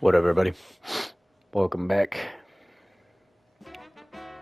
What up, everybody? Welcome back.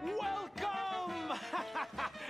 Welcome!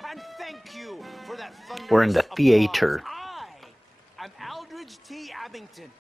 and thank you for that We're in the theater. I am Aldridge T. Abington,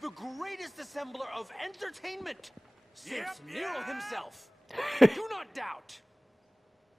the greatest assembler of entertainment since Yep, Nero yeah. himself. Do not doubt.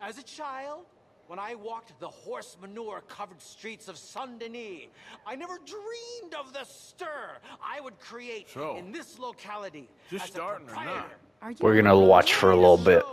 As a child, when I walked the horse manure covered streets of Saint Denis, I never dreamed of the stir I would create So, in this locality. just as a starting or not? proprietor. Are you We're gonna watch for a little bit.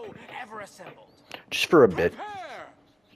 Ever assembled. Just for a bit. Prepare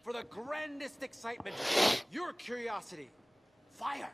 for the grandest excitement, your curiosity, fire,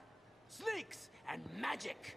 snakes, and magic.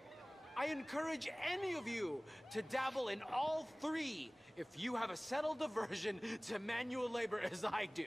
I encourage any of you to dabble in all three if you have a settled aversion to manual labor as I do.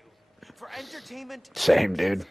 For entertainment, Same, dude.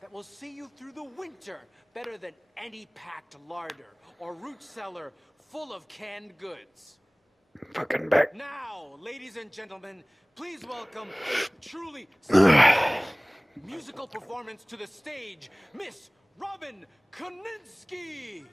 That will see you through the winter better than any packed larder or root cellar full of canned goods. Fucking back. Now, ladies and gentlemen, please welcome truly musical performance to the stage, Miss Robin Koninsky.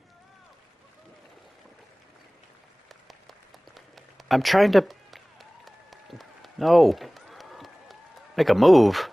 I'm trying to. No. Make a move.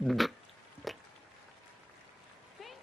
Thank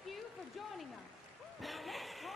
you for joining us.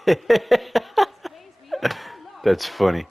Now let's talk about this place we all love, That's funny.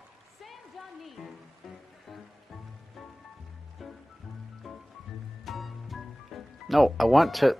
No, I want to.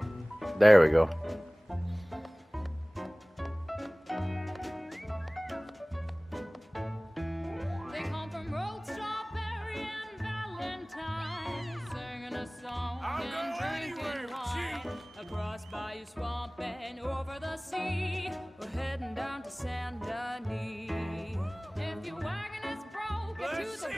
There we go.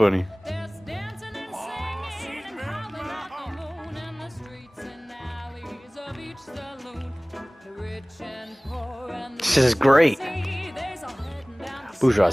And fancy food and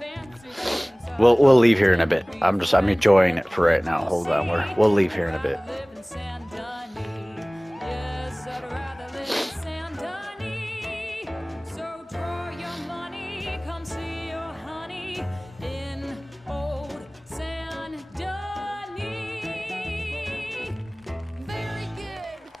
such. We'll we'll leave here in a bit. I'm just I'm enjoying it for right now. Hold on, we're we'll leave here in a bit.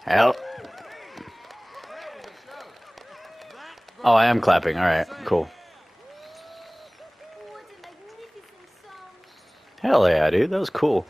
Hell. Oh, I am clapping. All right, cool. Hell yeah, dude. That was cool.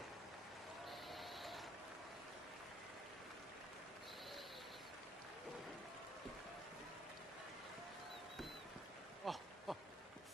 Oh,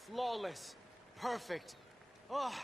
Flawless. Perfect. Oh,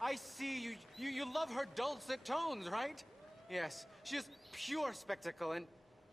I see you, you. You love her dulcet tones, right? Yes, she is pure spectacle, and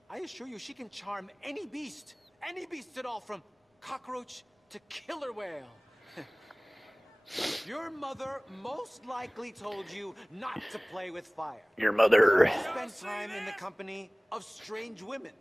I assure you she can charm any beast. Any beast at all, from cockroach to killer whale. Your mother most likely told you not to play with fire. Your mother. Spend time in the company of strange women.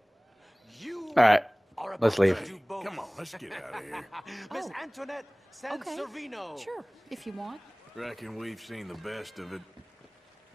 You All right, are about let's to leave. do both. Come on, let's get out of here. Miss Oh. Antoinette Okay. Sanservino. Sure, if you want. Reckon we've seen the best of it.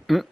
Mm.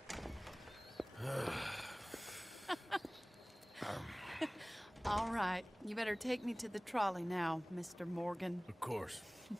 All right. You better take me to the trolley now, Mr. Morgan. Of course.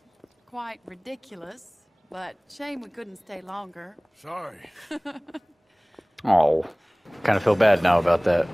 Quite ridiculous, but shame we couldn't stay longer. Sorry. oh, kind of feel bad now about that.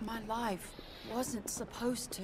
My life wasn't supposed to...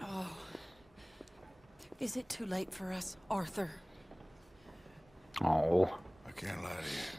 Oh. Is it too late for us, Arthur? Oh. I can't lie to you.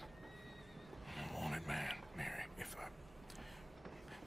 I'm a wanted man, Mary. If I...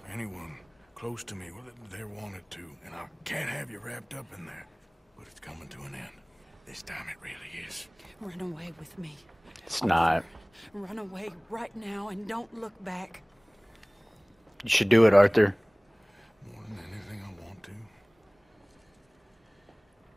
If anyone close to me, well, they're wanted too. And I can't have you wrapped up in there. But it's coming to an end. This time it really is. Run away with me. It's not. Run away right now and don't look back. You should do it, Arthur. More than anything I want to.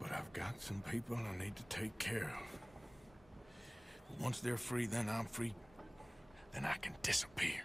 But I've got some people I need to take care of. Once they're free, then I'm free. Then I can disappear.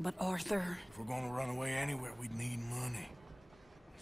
But Arthur, If we're gonna run away anywhere, we'd need money.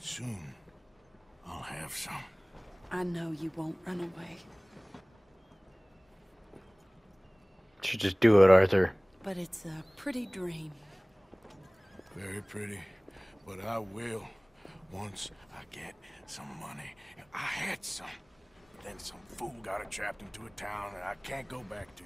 Soon, I'll have some. I know you won't run away. You should just do it, Arthur. But it's a pretty dream. Very pretty, but I will once I get some money. I had some, but then some fool got it trapped into a town that I can't go back to.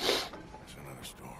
That's another story.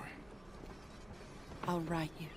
I'll write you.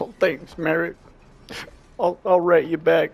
Oh, thanks, Mary. I'll, I'll write you back.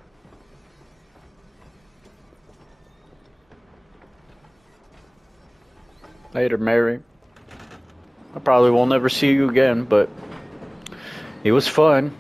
Later, Mary. I probably will never see you again, but it was fun.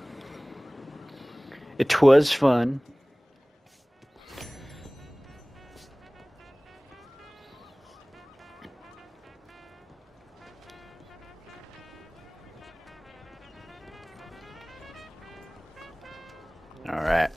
It was fun. All right.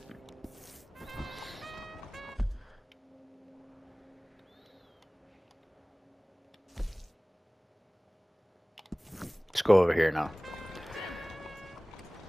Let's go over here now.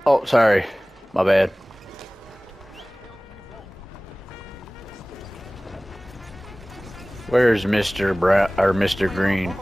Oh, sorry. My bad. Where's Mr. Brown or Mr. Green?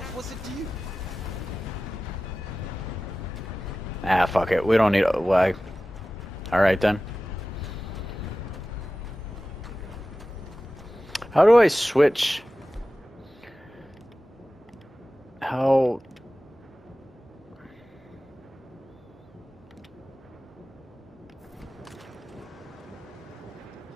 Ah, fuck it. We don't need a why. All right then. How do I switch? How?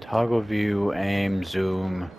Toggle view, aim, zoom,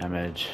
damage.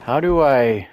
How do I?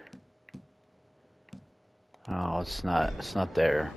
Oh, it's not. It's not there.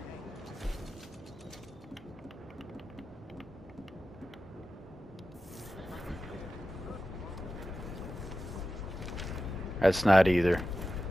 That's not either.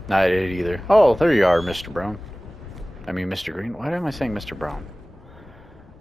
Not it either. Oh, there you are, Mr. Brown. I mean, Mr. Green. Why am I saying Mr. Brown?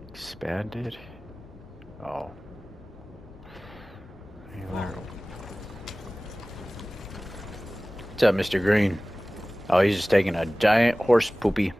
Expanded. Oh. What's up, Mr. Green? Oh, he's just taking a giant horse poopy.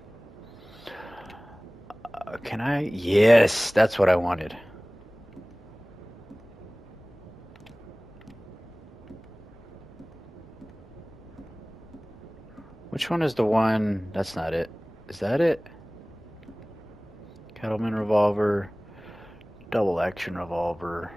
Uh, can I? Yes, that's what I wanted. Which one is the one? That's not it. Is that it? Cattleman revolver, double action revolver.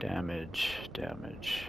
Damage, damage.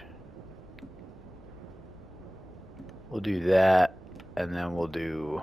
We'll do that, and then we'll do.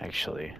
Actually,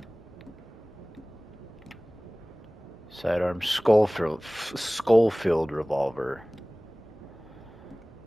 sidearm Schofield, Schofield revolver,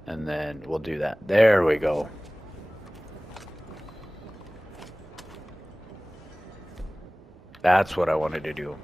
and then we'll do that. There we go. That's what I wanted to do.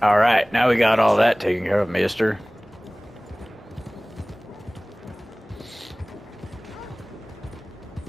All right, now we got all that taken care of, mister.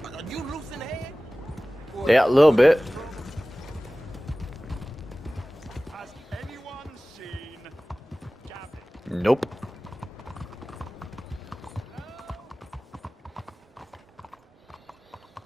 Are you loose in the head? Yeah, a little bit. Has anyone seen Gavin? Nope.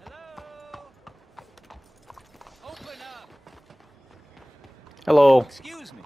Hello? Open up. Hello. Excuse me,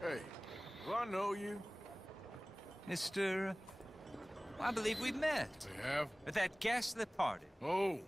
Hey, do I know you? Mr. I believe we met We have? at that ghastly party. Oh,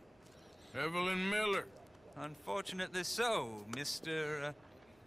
Evelyn Miller. Unfortunately so, Mr. Uh,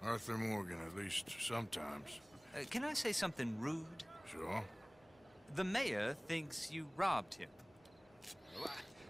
Arthur Morgan, at least sometimes. Uh, can I say something rude? Sure. The mayor thinks you robbed him.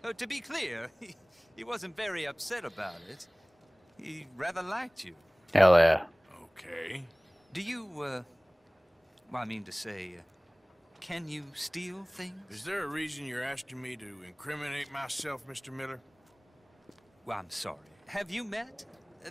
Uh, to be clear, he, he wasn't very upset about it. He rather liked you. Hell yeah. Okay. Do you, uh... Well, I mean to say, uh, can you steal things? Is there a reason you're asking me to incriminate myself, Mr. Miller? Well, I'm sorry. Have you met?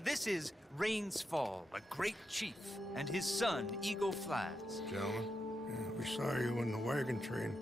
This is Rains Fall, a great chief, and his son, Eagle Flies. Gentlemen? Yeah, we saw you in the wagon train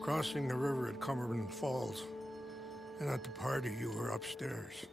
crossing the river at Cumberland Falls. And at the party, you were upstairs.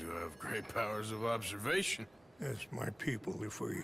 You have great powers of observation. Yes, my people, if we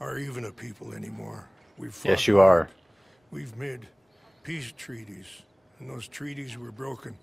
are even a people anymore. We've Yes, you are. We've made peace treaties, and those treaties were broken.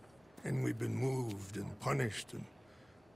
And we've been moved and punished and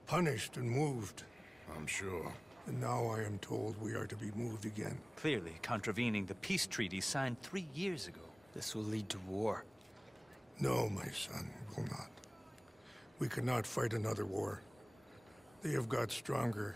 punished and moved. I'm sure. And now I am told we are to be moved again. Clearly contravening the peace treaty signed three years ago. This will lead to war. No, my son, it will not. We cannot fight another war. They have got stronger,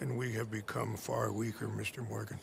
and we have become far weaker, Mr. Morgan.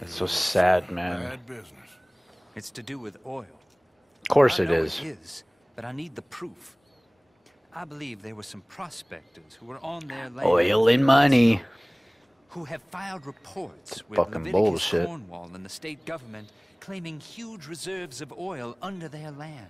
It's so sad, man. Bad business. It's to do with oil. Of course I it know is. It is, but I need the proof. I believe there were some prospectors who were on their land Oil and money. who have filed reports with Fucking Leviticus bullshit. Cornwall and the state government claiming huge reserves of oil under their land.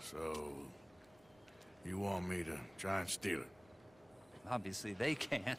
So, you want me to try and steal it? Obviously, they can't.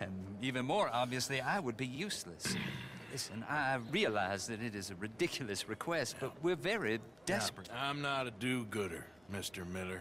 And even more obviously, I would be useless. Listen, I realize that it is a ridiculous request, but we're very desperate. I'm not a do-gooder, Mr. Miller.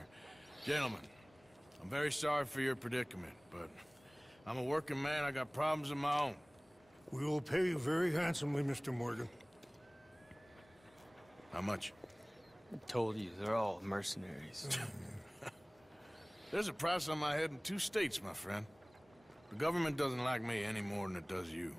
Gentlemen, I'm very sorry for your predicament, but I'm a working man. I got problems of my own. We will pay you very handsomely, Mr. Morgan. How much? I told you, they're all mercenaries. There's a price on my head in two states, my friend. The government doesn't like me any more than it does you.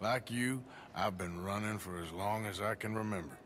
Like you, I've been running for as long as I can remember.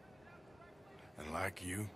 And like you,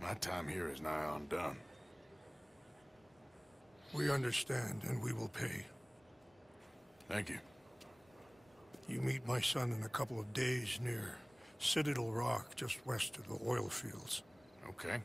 my time here is nigh on done. We understand, and we will pay. Thank you. You meet my son in a couple of days near Citadel Rock, just west of the oil fields. Okay.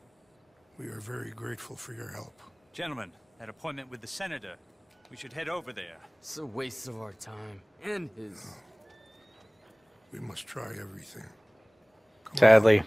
We are very grateful for your help. Gentlemen, that appointment with the senator. We should head over there. It's a waste of our time. And his. We must try everything. Come on. Sadly.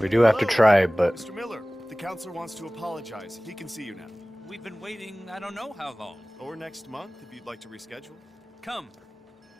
We do have to try, but Mr. Miller, the counselor wants to apologize. He can see you now. We've been waiting I don't know how long. Or next month, if you'd like to reschedule. Come.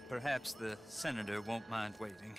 Perhaps the senator won't mind waiting.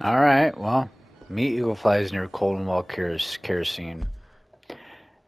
all right. Well, meet Eagle flies near Cornwall keros- kerosene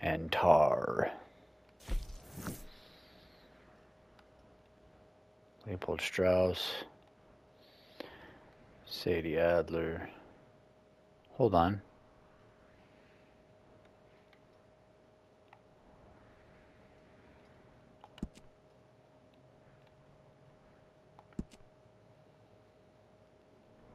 and tar. Leopold Strauss, Sadie Adler. Hold on.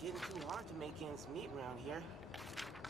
Getting too hard to meet around here.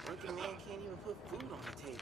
Working man can't even put food on the table.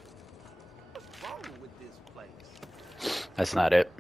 What's wrong with this place? That's not it.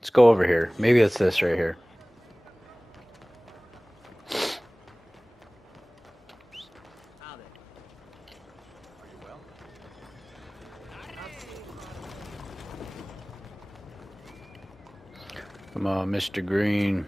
Let's go over here. Maybe it's this right here. Come on, Mr. Green.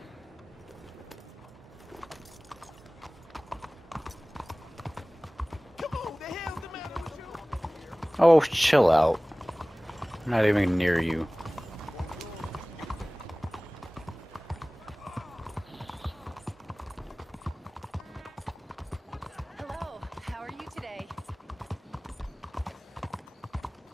Come on, the hell's the matter with you? Oh, chill out. I'm not even near you. Hello, how are you today?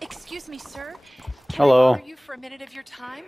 Excuse me, sir. Can Hello. I you for a minute of your time?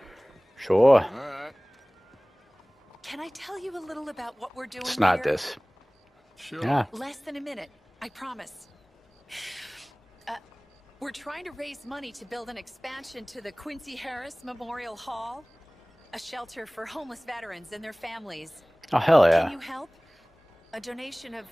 Sure. All right. Can I tell you a little about what we're doing It's not here? this. Sure. Yeah. Less than a minute, I promise. We're trying to raise money to build an expansion to the Quincy Harris Memorial Hall, a shelter for homeless veterans and their families. Oh hell yeah. Can you help? A donation of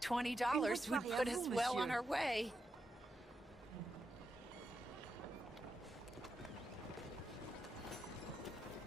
twenty dollars would put us well on our way.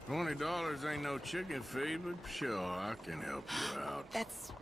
Twenty dollars ain't no chicken feed, but sure, I can help you out. That's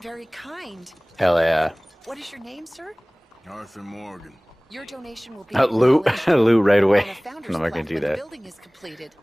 very kind. Hell yeah! What is your name, sir? Arthur Morgan. Your donation will be Uh, loot, acknowledged loot right away. a I'm not gonna do when the that. building is completed.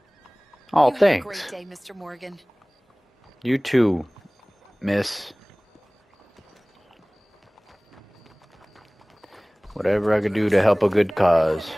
Oh, you Have a thanks. great day, Mr. Morgan. You too, Miss. Whatever I could do to help a good cause.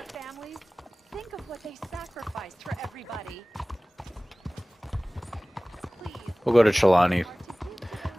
Think of what they sacrificed for everybody. We'll go to Chelani.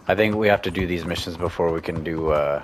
I think we have to do these missions before we can do uh,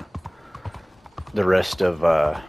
the rest of uh,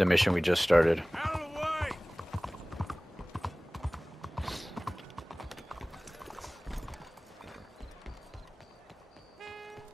the mission we just started.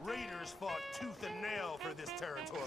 Raiders fought tooth and nail for this territory,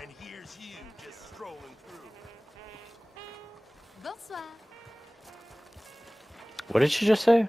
and here's you just strolling through. Bonsoir. What did she just say?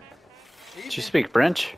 Did she speak French?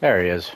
There he is.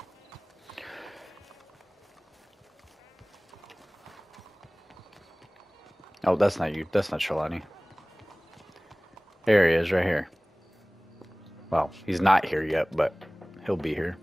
Oh, that's not you. That's not Shalani. There he is, right here. Well, he's not here yet, but he'll be here.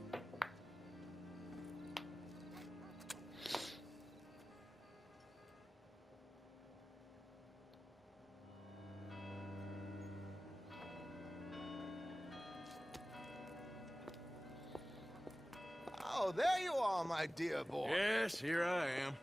Oh, there you are, my dear boy. Yes, here I am.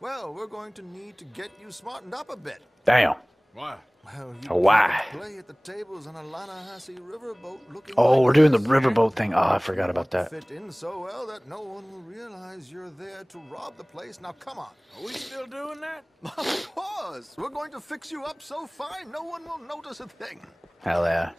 Well, we're going to need to get you smartened up a bit. Damn. Why? Well, you Oh, why? can't play at the tables on a Lannahechee riverboat looking Oh, like we're doing the this. riverboat eh? thing. Oh, I forgot about that. Fit in so well that no one will realize you're there to rob the place. Now, come on. Are we still doing that? Of course. We're going to fix you up so fine, no one will notice a thing. Hell yeah.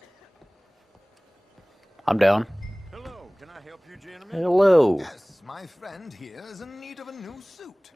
I'm down. Hello, can I help you, gentlemen? Hello. Yes, my friend here is in need of a new suit.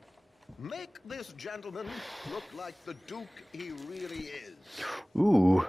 Make this gentleman look like the Duke he really is. Ooh.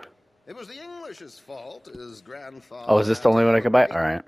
It was the English's fault. His grandfather. Oh, is this the only one I can buy? All right.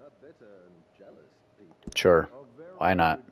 A bitter and jealous people. Sure. Why not?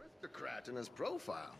Aristocrat in his profile.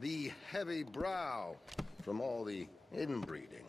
The heavy brow from all the inbreeding.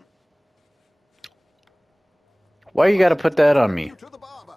Why you gotta put that on me? To the barber.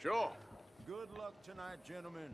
Sure. Good luck tonight, gentlemen.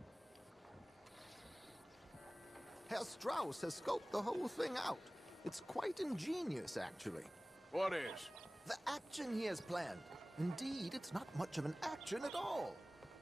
Herr Strauss has scoped the whole thing out. It's quite ingenious, actually. What is? The action he has planned. Indeed, it's not much of an action at all.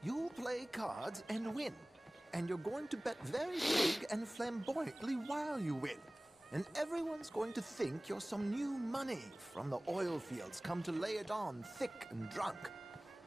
You'll play cards and win. And you're going to bet very big and flamboyantly while you win. And everyone's going to think you're some new money from the oil fields come to lay it on thick and drunk.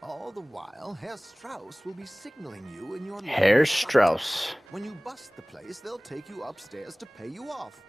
All the while, Herr Strauss will be signaling you in your Herr line of sight. Strauss. When you bust the place, they'll take you upstairs to pay you off.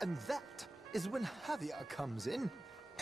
And that is when Javier comes in,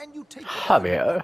and you take the Javier.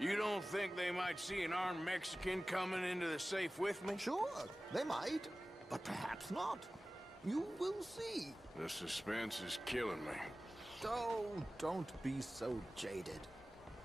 You don't think they might see an armed Mexican coming into the safe with me? Sure, they might, but perhaps not. You will see. The suspense is killing me. Oh, don't be so jaded.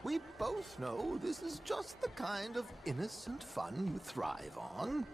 We both know this is just the kind of innocent fun you thrive on.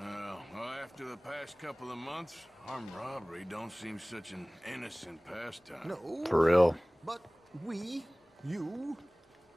Well, well, after the past couple of months, armed robbery don't seem such an innocent pastime. No. For real. But we, you,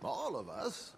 all of us,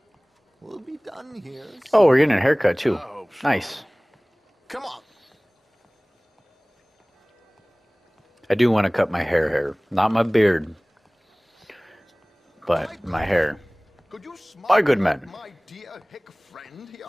will be done here. Oh, we're getting a haircut too. Nice. Come on. I do want to cut my hair hair. Not my beard. But my hair. Could you My good man. my dear hick friend here?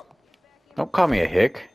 Don't call me a hick.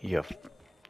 You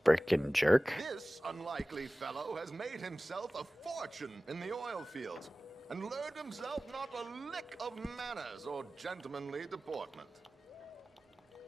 frickin' jerk. This unlikely fellow has made himself a fortune in the oil fields and learned himself not a lick of manners or gentlemanly deportment.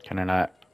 Can I not?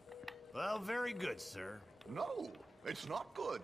Well, very good, sir. No, it's not good.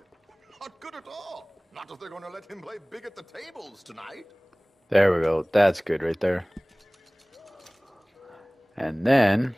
Not good at all. Not if they're going to let him play big at the tables tonight. There we go. That's good right there. And then...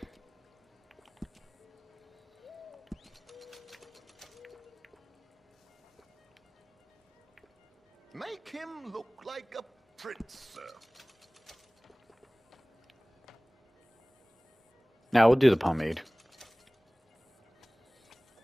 Make him look like a prince, sir. Now we'll do the pomade.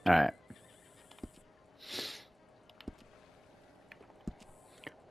Alright.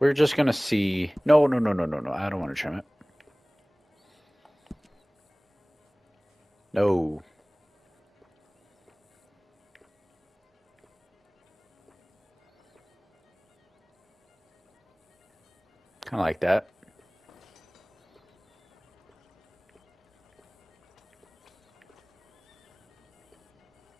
We're just gonna see. No, no, no, no, no, no. I don't want to trim it. No. Kind of like that.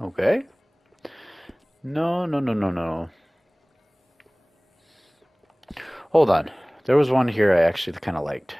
Okay. No, no, no, no, no. Hold on. There was one here I actually kind of liked.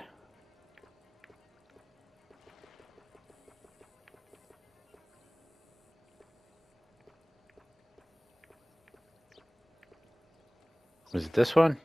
Was it this one?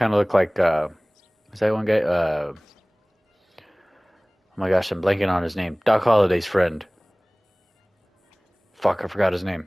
Kind of look like, uh, is that one guy? Uh, oh my gosh, I'm blanking on his name. Doc Holliday's friend. Fuck, I forgot his name.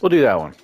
We'll do that one.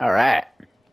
All right.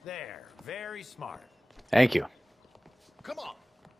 There, very smart. Thank you.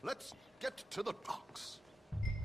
Come on, let's get to the docks.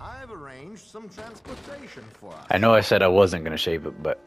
I've arranged some transportation for us. I know I said I wasn't going to shave it, but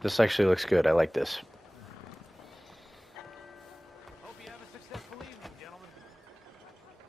this actually looks good. I like this. Evening,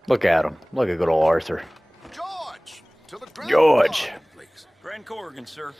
Look at him. Look at good old Arthur. George, to the Grand George. Garden, please. Grand Korrigan, sir.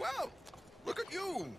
Well, look at you.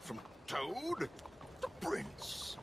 From Toad to Prince.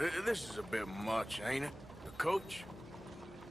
Yeah, this is a bit much, ain't it? The coach?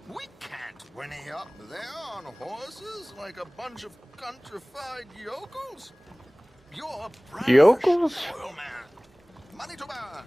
We can't whinny up there on horses like a bunch of countrified yokels. You're a brand Yokels? oil man. Money to burn.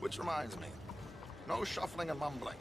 Which reminds me, no shuffling and mumbling.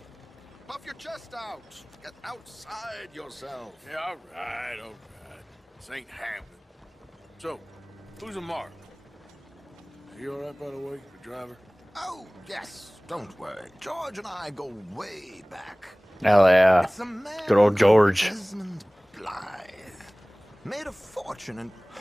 Puff your chest out. Get outside yourself. Yeah, all right, all right. This ain't happening. So, who's a mark? Is he all right, by the way, the driver? Oh, yes. Don't worry. George and I go way back. Hell yeah. It's a man Good old George. Desmond Blythe. Made a fortune in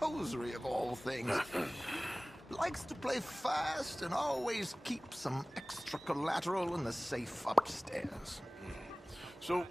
hosiery of all things. Likes to play fast and always keep some extra collateral in the safe upstairs. So,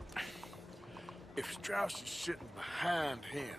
if Strauss is sitting behind him,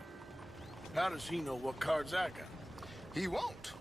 how does he know what cards I got? He won't.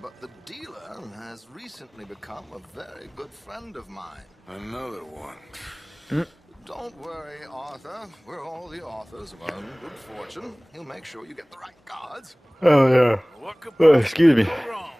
But the dealer has recently become a very good friend of mine. Another one. Don't worry, Arthur. We're all the authors of our own good fortune. He'll make sure you get the right cards. Oh, yeah. What could Uh, excuse me. wrong?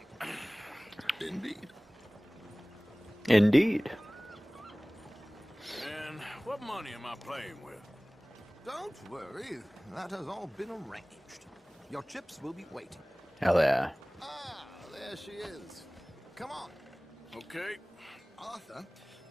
Indeed. Indeed. And what money am I playing with? Don't worry. That has all been arranged. Your chips will be waiting. Hell yeah. Ah, there she is. Come on. Okay. Arthur,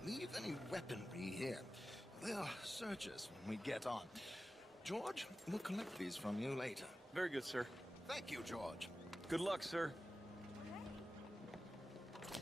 leave any weaponry here. They'll search us when we get on. George, we'll collect these from you later. Very good, sir. Thank you, George. Good luck, sir.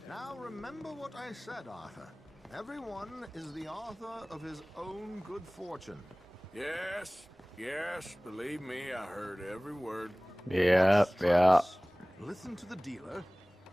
Now remember what I said, Arthur. Everyone is the author of his own good fortune. Yes, yes, believe me, I heard every word. Yeah, yeah. Listen to the dealer,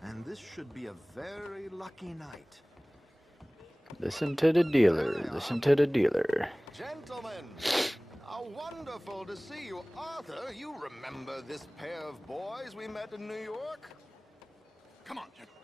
and this should be a very lucky night. Listen to the dealer. Listen to the dealer. Gentlemen, how wonderful to see you. Arthur, you remember this pair of boys we met in New York? Come on, gentlemen.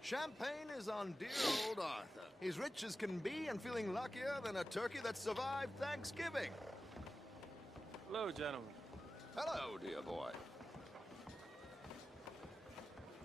Champagne is on dear old Arthur. He's rich as can be and feeling luckier than a turkey that survived Thanksgiving. Hello, gentlemen. Hello, dear boy.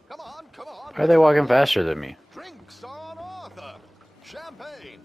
Come on, come on. Why are they walking faster than me? Drinks on Arthur. Champagne.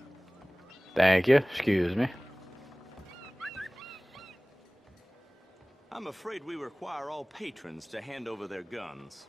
Thank you. Excuse me. I'm afraid we require all patrons to hand over their guns.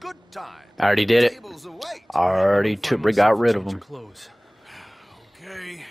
Good time. I already did it. Tables await. Already took, got rid of them. Okay.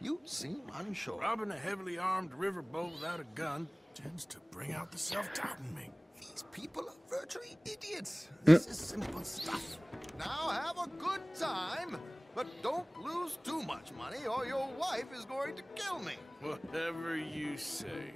You seem unsure. Robbing a heavily armed riverboat without a gun tends to bring out the self-doubt in me. These people are virtually idiots. Mm. This is simple stuff. Now have a good time, but don't lose too much money or your wife is going to kill me. Whatever you say.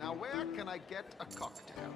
Now where can I get a cocktail?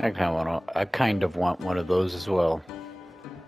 I kind of want. I kind of want one of those as well.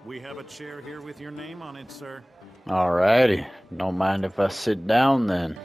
We have a chair here with your name on it, sir. Alrighty. Don't mind if I sit down then.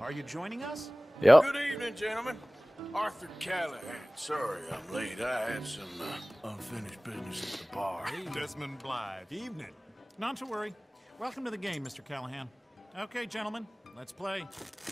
Are you joining us? Yep. Good evening, gentlemen. Arthur Callahan. Sorry I'm late. I had some uh, unfinished business at the bar. Hey, Desmond Blythe. Evening. Not to worry. Welcome to the game, Mr. Callahan. Okay, gentlemen, let's play.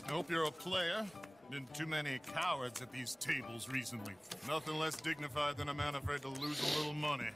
I Hope you're a player. Been too many cowards at these tables recently. Nothing less dignified than a man afraid to lose a little money.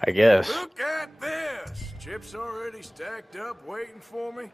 I guess. Look at this! Chips already stacked up, waiting for me.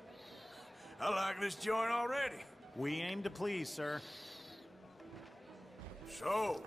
I like this joint already. We aim to please, sir. So,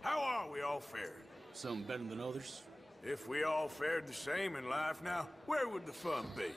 how are we all fared? Some better than others. If we all fared the same in life now, where would the fun be?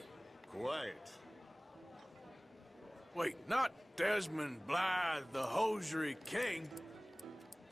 Quiet. Wait, not Desmond Blythe, the hosiery king.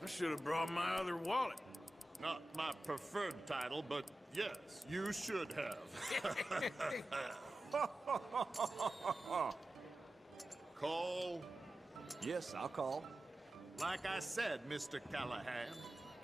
I should have brought my other wallet. Not my preferred title, but yes, you should have. call. Yes, I'll call. Like I said, Mr. Callahan,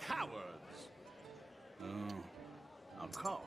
cowards. Oh, I'll call.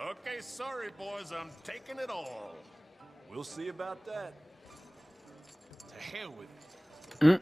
Okay, sorry, boys, I'm taking it all. We'll see about that. To hell with it.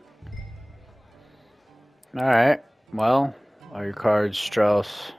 Mm. Alright. Well, are your cards, Strauss?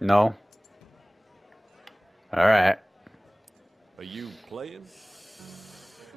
No. Alright. Are you playing?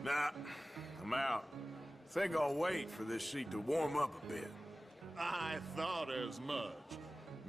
Nah, I'm out. Think I'll wait for this seat to warm up a bit. I thought as much.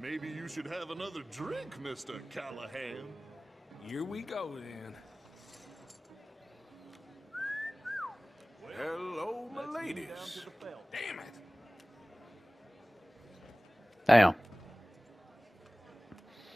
Maybe you should have another drink, Mr. Callahan. Here we go then. Hello, my ladies. Damn it! Damn.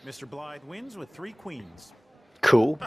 Mr. Blythe wins with three queens. Cool.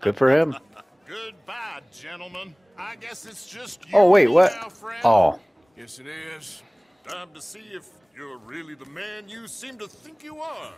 Good for him. Goodbye, gentlemen. I guess it's just oh, you Oh, wait, what? now. Oh. Yes, it is. Time to see if you're really the man you seem to think you are.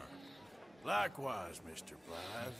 Likewise, Mr. Blythe.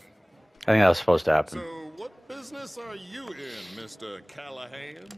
I think that was supposed to happen. So, what business are you in, Mr. Callahan?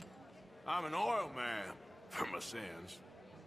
I'm an oil man, for my sins.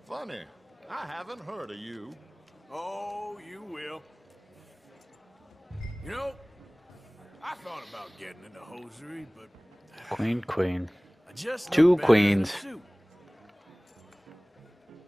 Funny, I haven't heard of you. Oh, you will. You know, I thought about getting into hosiery, but Queen, queen. I just Two look better in a queens.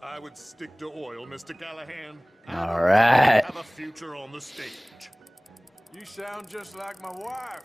I would stick to oil, Mr. Callahan. All right. Have a future on the stage. You sound just like my wife.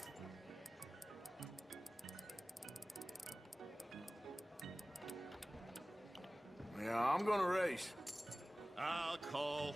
Yeah, I'm gonna race. I'll call.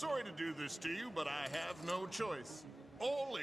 Sorry to do this to you, but I have no choice. All in.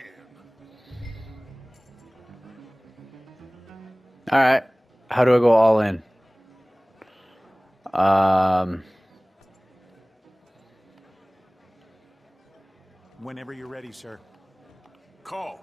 All right. How do I go all in? Um, Whenever you're ready, sir. Call.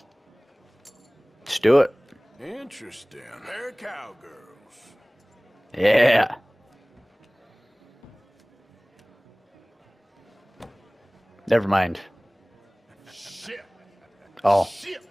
let's do it. Interesting. They're cowgirls. Yeah. Never mind. Shit. Oh, Shit.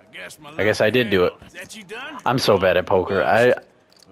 I guess my I guess I did do it. Is that you done? I'm so bad at poker. I,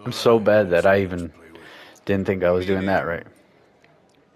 I'm so bad that I even didn't think I was doing that right.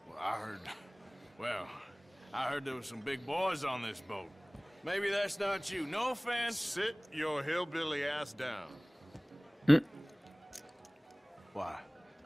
Well, I heard. Well, I heard there was some big boys on this boat. Maybe that's not you. No offense. Sit your hillbilly ass down. Hmm. Why?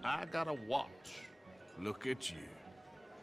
I got a watch. Look at you.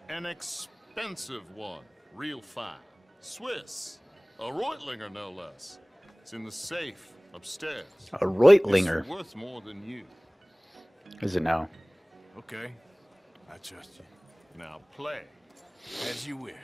An expensive one. Real fine. Swiss. A Reutlinger, no less. It's in the safe upstairs. A Reutlinger. It's worth more than you. Is it now? Okay. I trust you. Now play. As you wish.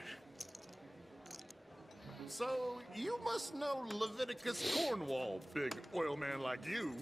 So, you must know Leviticus Cornwall, big oil man like you.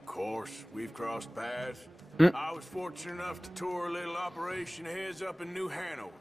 Of course, we've crossed paths. Mm. I was fortunate enough to tour a little operation heads up in New Hanover.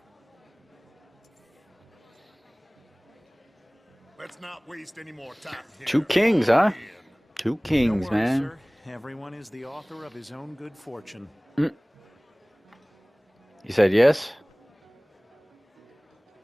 Let's not waste any more time here. Two kings, huh? Two kings, Don't worry, man. Sir. Everyone is the author of his own good fortune. You said yes?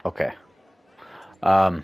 Okay. Um,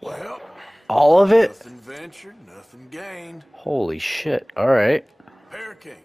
Well, all of it? nothing ventured, nothing gained. Holy shit. All right. Pair kings.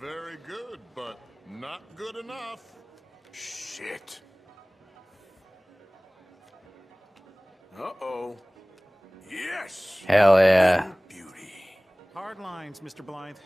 Very good, but not good enough. Shit. Uh-oh. Yes! Hell yeah. Beauty. Hard lines, Mr. Blythe.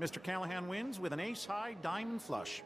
Mr. Callahan wins with an ace-high diamond flush.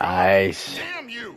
Nice. Damn you!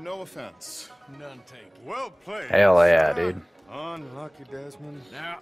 No offense. None taken. Well played. Hell yeah, dude. Unlucky, Desmond. Now,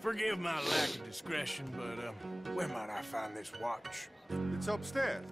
forgive my lack of discretion, but um, where might I find this watch? It's upstairs.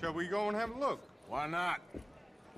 Shall we go and have a look? Why not?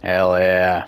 Hell yeah.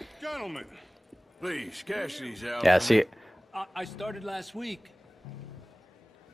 Gentlemen. Please, cash these out. Yeah, see. I, I started last week.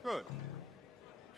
Good.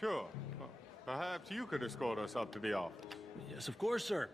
Sure. Well, perhaps you could escort us up to the office. Yes, of course, sir.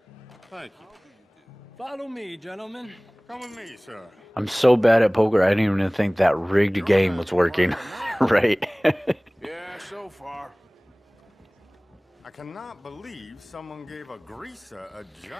Thank you. Follow me, gentlemen. Come with me, sir. I'm so bad at poker, I didn't even think that rigged game was working. right. Yeah, so far. I cannot believe someone gave a greaser a job.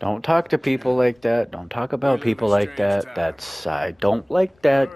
Don't talk to people like that. Don't talk about people like that. That's, I don't like that.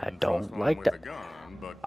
I don't like that.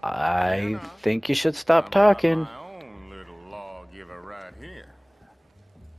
I think you should stop talking. Own little lawgiver right here.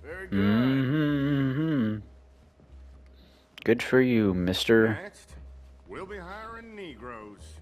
Very good. Mm-hmm. Good for you, mister. Next, we'll be hiring Negroes.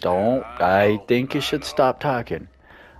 Don't. I think you should stop talking.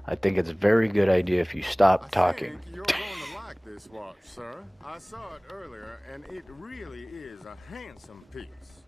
I think it's a very good idea if you stop talking. You're going to like this watch, sir. I saw it earlier, and it really is a handsome piece.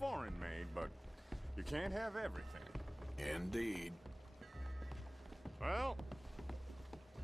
Foreign made, but you can't have everything. Indeed. Well,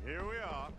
here we are.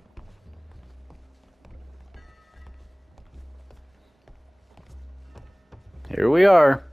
Here we are.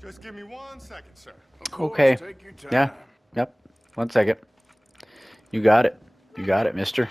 Just give me one second, sir. Okay. Yeah. Yep. One second. You got it. You got it, mister.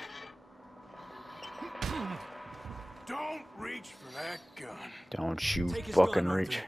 Don't reach for that gun. Don't you Take fucking gun, reach.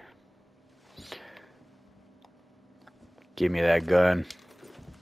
Give me that gun.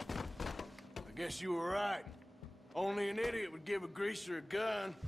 I guess you were right. Only an idiot would give a greaser a gun.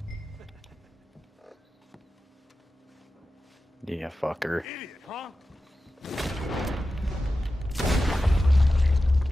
Yeah, fucker. Huh?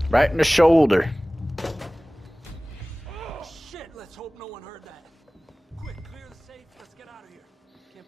Right in the shoulder.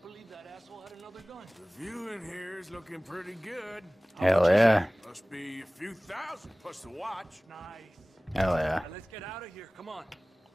Believe that asshole had another gun. The view in here is looking pretty good. Hell yeah. Must be a few thousand plus the watch. Nice. Hell yeah. Now, let's get out of here. Come on.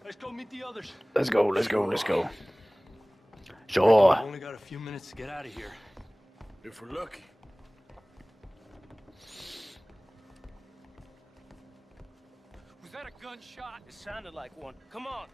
Let's go meet the others. Let's go, let's go, let's go. We've Sure. only got a few minutes to get out of here. If we're lucky. Was that a gunshot? It sounded like one. Come on.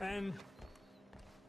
And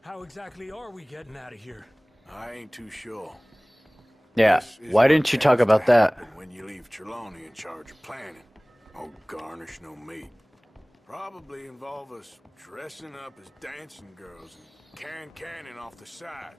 how exactly are we getting out of here? I ain't too sure. Yeah. Why didn't you talk about that? happen When you leave Trelawny in charge of planning. Oh, garnish no meat. Probably involve us dressing up as dancing girls and can cannon off the side.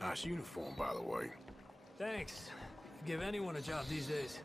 Nice uniform, by the way. Thanks. Give anyone a job these days.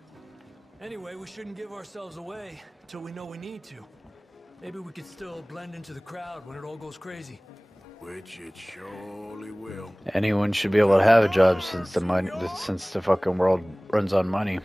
Anyway, we shouldn't give ourselves away till we know we need to. Maybe we could still blend into the crowd when it all goes crazy. Which it surely will. Anyone should be able to have a job since the money, since the fucking world runs on money.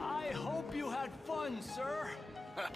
I hope you had fun, sir. At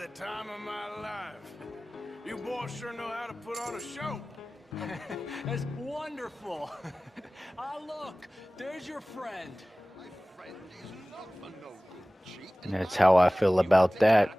the time of my life. You boys sure know how to put on a show. That's wonderful. ah, look, there's your friend. And that's how I feel about that.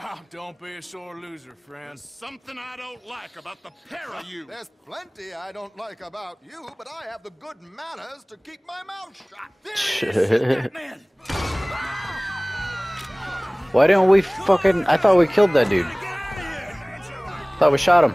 There. Now, don't be a sore loser, friend. There's something I don't like about the pair of you. There's plenty I don't like about you, but I have the good manners to keep my mouth shut. Shit. Why didn't we fucking... I thought we killed that dude. Thought we shot him.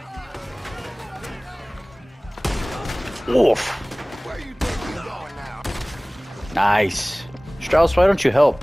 Oof. Nice. Strauss, why don't you help?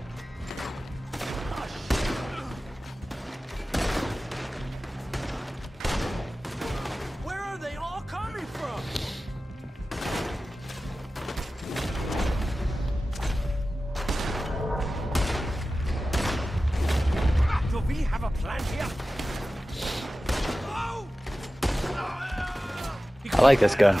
Like this gun.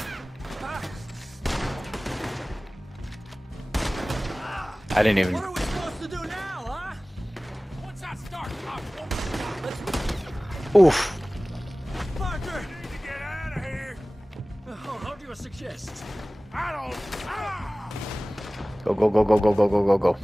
I didn't even... What are we supposed to do now, huh? What's that start? Oof. Parker! need to get out of here. Oh, how do you suggest? I don't. Ah! Go, go, go, go, go, go, go, go, go.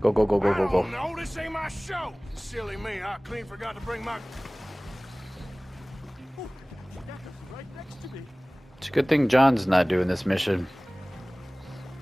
Go, go, go, go, go, go. don't. This ain't my show. Silly me. I clean forgot to bring my. Right next to me. It's a good thing John's not doing this mission.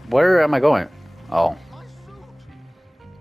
Where am I going? Oh.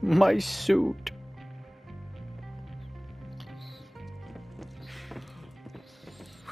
My suit.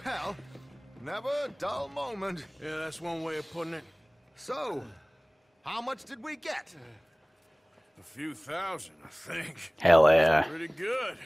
Well, never a dull moment. Yeah, that's one way of putting it. So, how much did we get? A few thousand, I think. Hell yeah. Pretty good.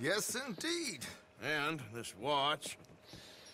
Yes, indeed. And this watch,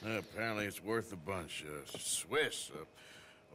uh, apparently it's worth a bunch. Uh, Swiss, uh,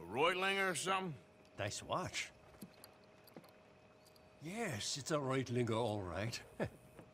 a Reutlinger or something. Nice watch. Yes, it's a Reutlinger, all right.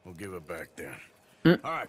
We'll give it back then. Mm. All right,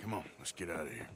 come on, let's get out of here.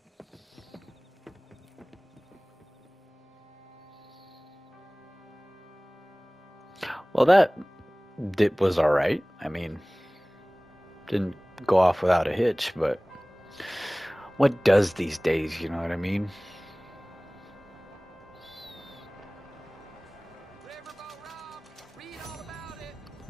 Well, that dip was alright. I mean, didn't go off without a hitch, but what does these days, you know what I mean?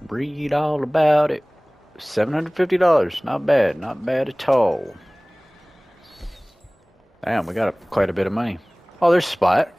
Read all about it. $750. Not bad. Not bad at all. Damn, we got a, quite a bit of money. Oh, there's Spot.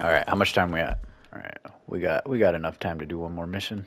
Alright, how much time we got? Alright, we got we got enough time to do one more mission.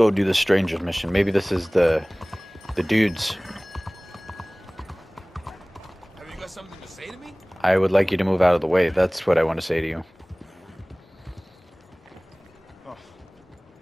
Go do the strangers mission. Maybe this is the the dudes. Have you got something to say to me? I would like you to move out of the way. That's what I want to say to you. Oh.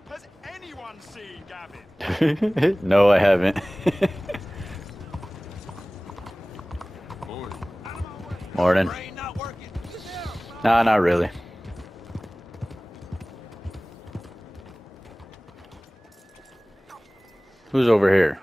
Has anyone seen Gavin? no, I haven't. Morning. Nah, not really. Who's over here?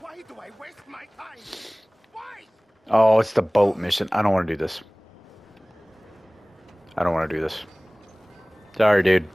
Why do I waste my time? Why? Oh, it's the boat mission. I don't want to do this. I don't want to do this. Sorry, dude.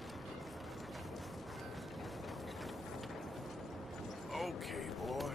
Okay, boy.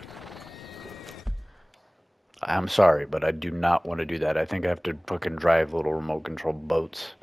I'm sorry, but I do not want to do that. I think I have to fucking drive little remote control boats.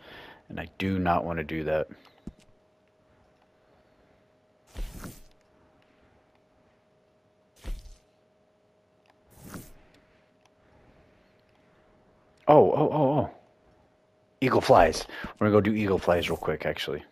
And I do not want to do that. Oh, oh, oh, oh. Eagle flies. We're gonna go do eagle flies real quick, actually.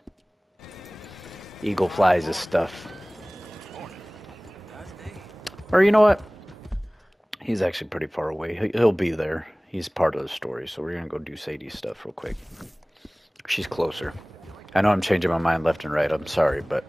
Eagle flies is stuff. Or you know what? He's actually pretty far away. He- He'll be there. He's part of the story, so we're gonna go do Sadie's stuff real quick. She's closer. I know I'm changing my mind left and right. I'm sorry, but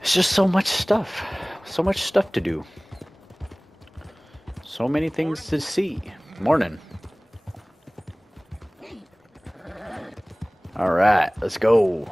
it's just so much stuff. So much stuff to do. So many things to see. Morning. All right, let's go.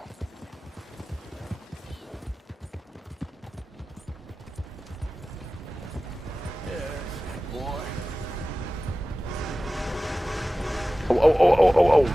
Oh, oh, oh, oh, oh, oh.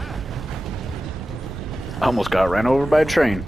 I almost got ran over by a train.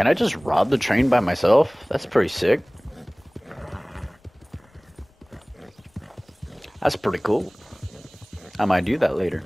Can I just rob the train by myself? That's pretty sick. That's pretty cool. I might do that later.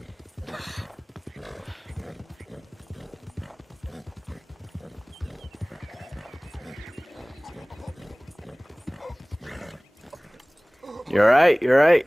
You're right, you're right.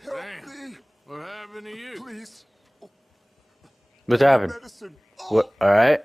Hey, what happened to you? Please. What's happened? Medicine. What? All right.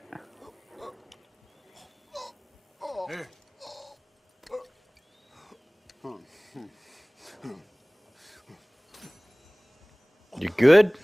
You good?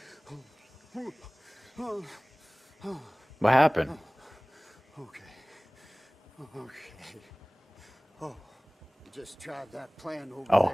What happened? Okay. Okay. Oh, just tried that plan over Oh.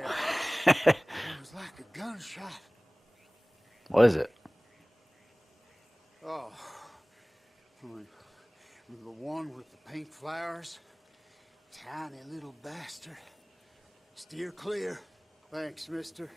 there. it was like a gunshot. What is it? Oh. The the one with the pink flowers. Tiny little bastard. Steer clear. Thanks, mister.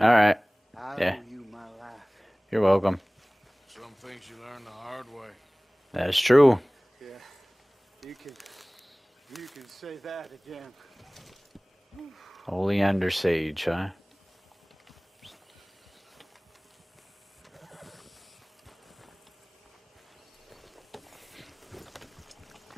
All right. I Yeah. owe you my life. You're welcome. Some things you learn the hard way. That's true. Yeah. You can you can say that again. Oleander Sage, huh?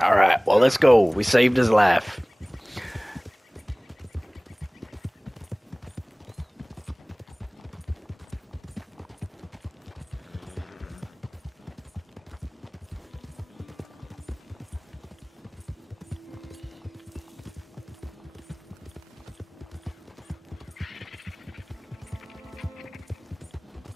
All right, well, let's go. We saved his life.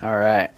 All right.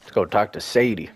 Let's go talk to Sadie.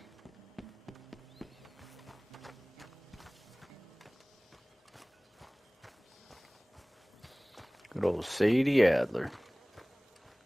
Good old Sadie Adler.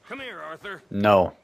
Come here, Arthur. No.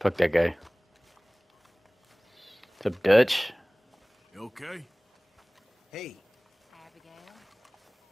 Fuck that guy. What's up, Dutch? You okay? Hey. Abigail?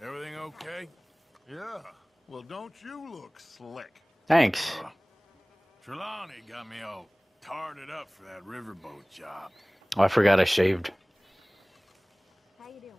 Everything okay? Yeah. Well, don't you look slick? Thanks. Uh, Trelawny got me all tarred it up for that riverboat job. Oh, I forgot I shaved. How you doing?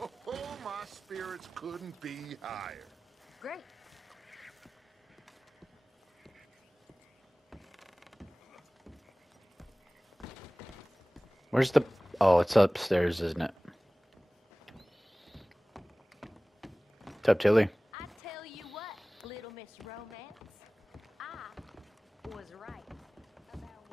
Oh, oh, my spirits couldn't be higher. Great. Where's the... Oh, it's upstairs, isn't it? What's up, Tilly? I tell you what, Little Miss Romance, I was right. About what? Sandy How so? It ain't romantic. It's evil. Mm. evil can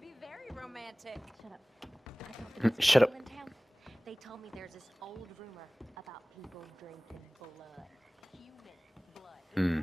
be very romantic. Shut up. I talked to Mm, some shut up. in. They told me there's this old rumor about people drinking blood. Human blood. Hmm.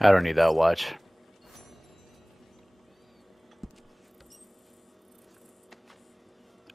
I don't need that watch.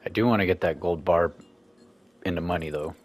I do want to get that gold bar into money, though.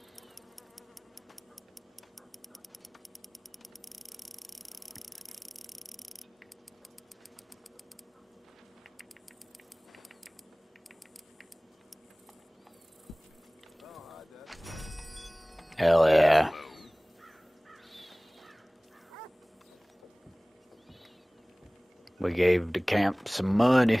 some money.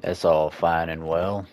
That's all fine and well.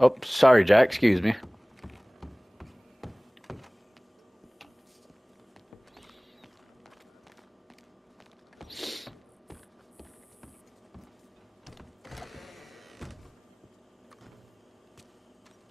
Oh, sorry, Jack. Excuse me.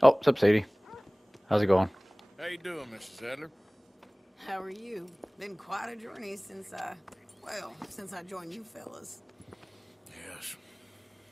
Oh, what's up, Sadie? How's it going? How you doing, Mrs. Adler? How are you? Been quite a journey since I well, since I joined you fellas. Yes.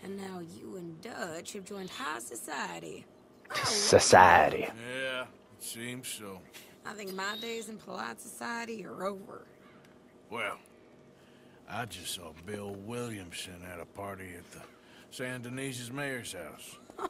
And now you and Dutch have joined high society. Society. Yeah, it seems so. I think my days in polite society are over. Well, I just saw Bill Williamson at a party at the Saint Denis's mayor's house.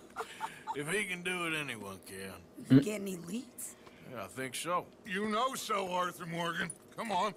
if he can do it, anyone can. You get any leads? Yeah, I think so. You know so, Arthur Morgan. Come on.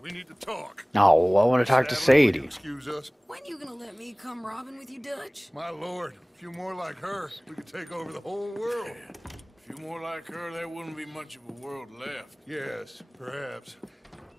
We need to talk. No, I want to talk to Sadler, will you Sadie. Excuse us. When are you gonna let me come robbing with you, Dutch? My lord, a few more like her, we could take over the whole world. A few more like her, there wouldn't be much of a world left. Yes, perhaps.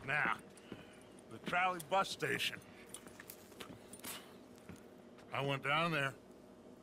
Now, the trolley bus station. I went down there.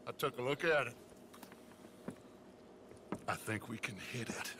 I took a look at it. I think we can hit it.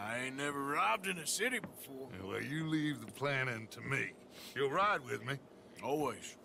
I ain't never robbed in a city before. Well, you leave the planning to me. You'll ride with me. Always.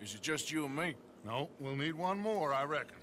Is it just you and me? No, we'll need one more, I reckon.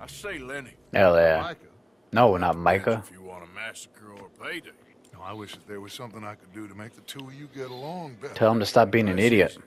I say Lenny. Hell yeah. Micah. No, not Micah. If you want a massacre or a payday. No, I wish that there was something I could do to make the two of you get along better. Tell him to stop being an idiot.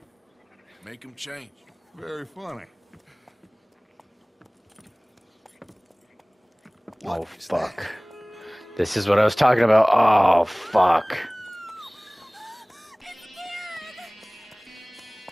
Make him change. Very funny. Oh, fuck. This is what I was talking about. Oh, fuck.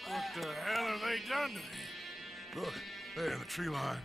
What the hell have they done to me? Look, there in the tree line.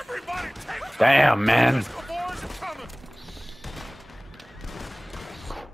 Everybody take Damn, man. The boys are.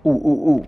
Ooh, ooh, ooh.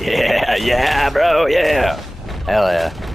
Yeah, yeah, bro, yeah. Hell yeah.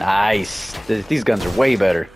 Nice. Th- These guns are way better.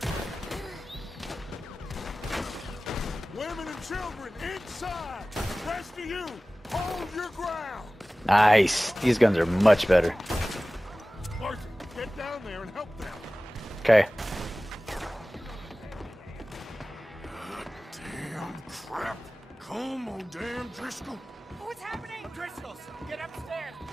Women and children inside. Rest of you, hold your ground. Nice. These guns are much better.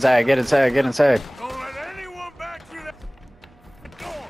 Inside, get inside, get inside. Don't let anyone back through that door.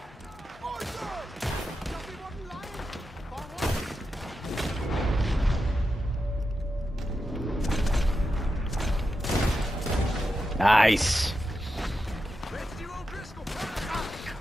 Nice.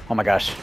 Oh my gosh.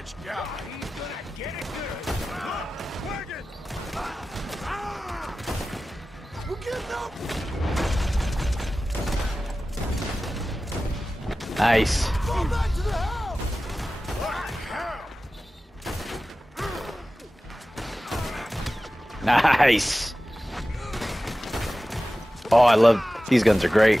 These guns are great.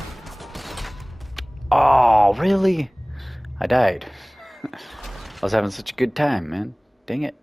Oh, really? I died. I was having such a good time, man. Dang it.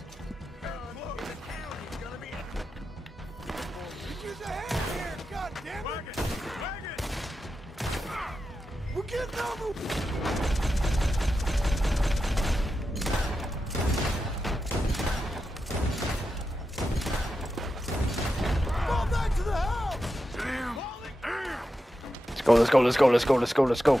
Let's go, let's go, let's go, let's go, let's go.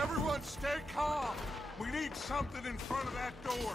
Everyone stay calm. We need something in front of that door.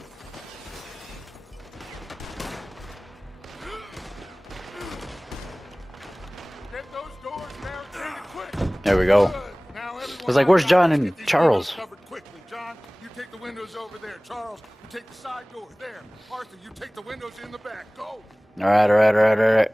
Get those doors barricaded quick. There we go. I was like, where's John and Charles? windows Covered quickly. John, you take the windows over there. Charles, you take the side door there. Arthur, you take the windows in the back. Go. Alright, alright, alright, alright.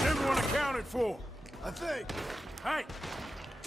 Everyone accounted for. I think. Hey,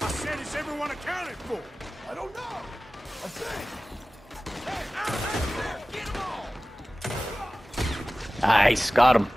I said is everyone accounted for? I don't know. I think. Hey, out, out there, get them all. Nice, got him.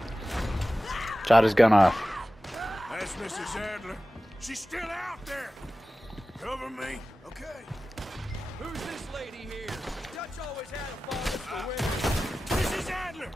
Shot his gun off. That's Mrs. Adler. She's still out there. Cover me. Okay. Who's this lady here? Dutch always had a fondness for uh, women. Mrs. Adler!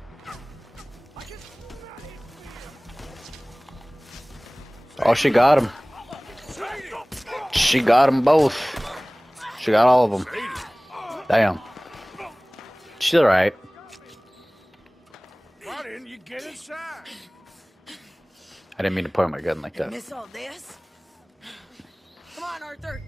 Oh, she got him. She got them both. She got all of them. Damn. She's alright. Why didn't you get inside? I didn't mean to point my gun like that. Miss all this? Come on, Arthur.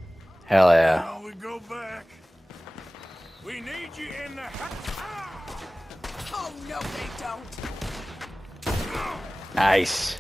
Hell yeah. Now we go back. We need you in the house. Ah! Oh, no, they don't. Nice.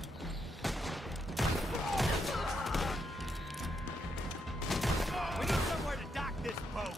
We need somewhere to dock this boat.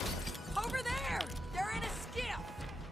Over there. They're in a skiff.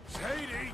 Sadie!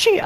Shit.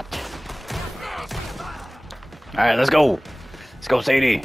Alright, let's go. Let's go, Sadie.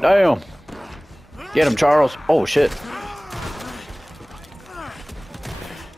Damn. Get him, Charles. Oh, shit.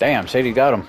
Damn, Sadie got him.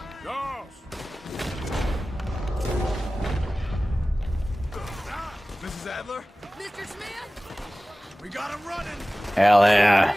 Hell yeah.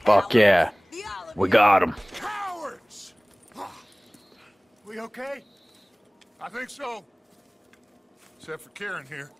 Fuck yeah. We got him. Cowards! We okay? I think so. Except for Kieran here.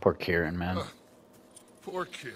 Poor Kieran, man. Poor kid.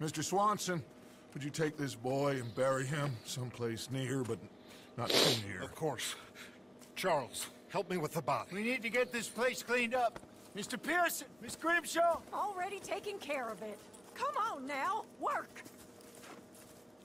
Mr. Swanson, would you take this boy and bury him someplace near, but not too near? Of course. Charles, help me with the body. We need to get this place cleaned up. Mr. Pearson, Miss Grimshaw. Already taking care of it. Come on now, work.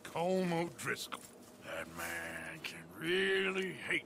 Colm O'Driscoll. That man can really hate.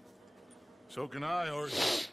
So can I, Arthur.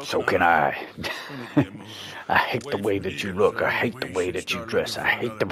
So can I. I hate the way that you look. I hate the way that you dress. I hate the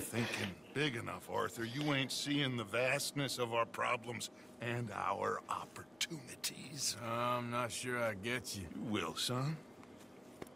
thinking big enough, Arthur. You ain't seeing the vastness of our problems and our opportunities. I'm not sure I get you. You will, son.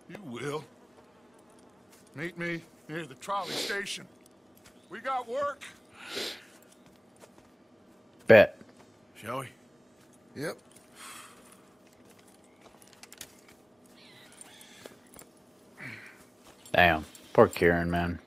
You will. Meet me near the trolley station. We got work. Bet. Shall we? Yep. Damn. Poor Kieran, man.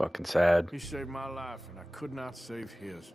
Fucking sad. He saved my life, and I could not save his.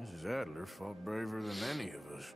Mrs. Adler fought braver than any of us.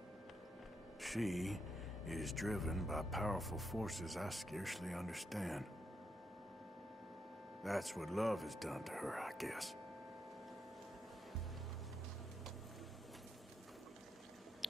She is driven by powerful forces I scarcely understand. That's what love has done to her, I guess.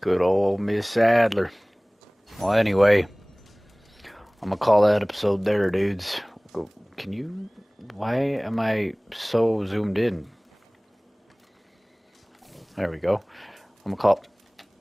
Good old Miss Adler. Well, anyway, I'm gonna call that episode there, dudes. Can you? Why am I so zoomed in? There we go. I'm gonna call.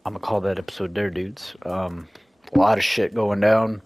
I'm gonna call that episode there, dudes. Um, a lot of shit going down.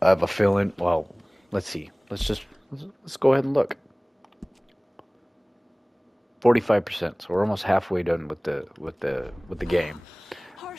I have a feeling. Well, let's see. Let's just let's, let's go ahead and look. Forty-five percent. So we're almost halfway done with the with the with the game.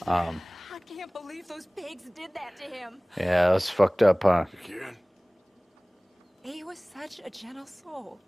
Um, I can't believe those pigs did that to him. yeah, that's fucked up, huh? He was such a gentle soul.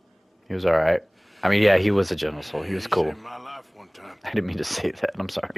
He was all right. I mean, yeah, he was a gentle soul. He was cool. my life one time. I didn't mean to say that. I'm sorry.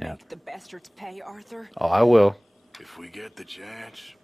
Yeah. The bastards pay, Arthur. Oh, I will. If we get the chance,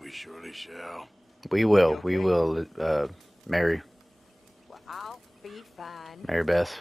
we surely shall. We will. We will. Uh, Mary, Well, I'll be fine. Mary Beth.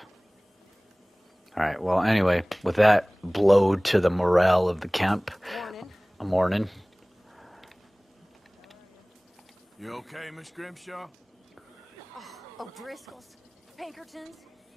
All right. Well, anyway, with that blow to the morale of the camp, a morning. You okay, Miss Grimshaw? O'Driscoll's, Pinkertons.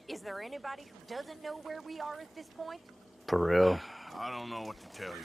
Is there anybody who doesn't know where we are at this point? For real. I don't know what to tell you.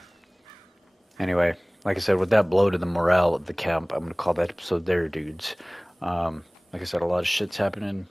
Anyway, like I said, with that blow to the morale of the camp, I'm gonna call that episode there, dudes. Um, like I said, a lot of shit's happening.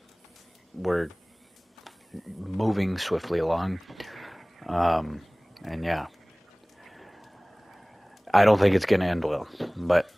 We're moving swiftly along. Um, and yeah. I don't think it's gonna end well, but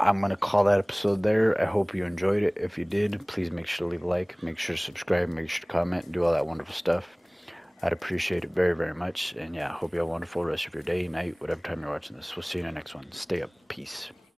I'm gonna call that episode there. I hope you enjoyed it. If you did, please make sure to leave a like, make sure to subscribe, make sure to comment, do all that wonderful stuff. I'd appreciate it very, very much. And yeah, hope you have a wonderful rest of your day, night, whatever time you're watching this. We'll see you in the next one. Stay up. Peace.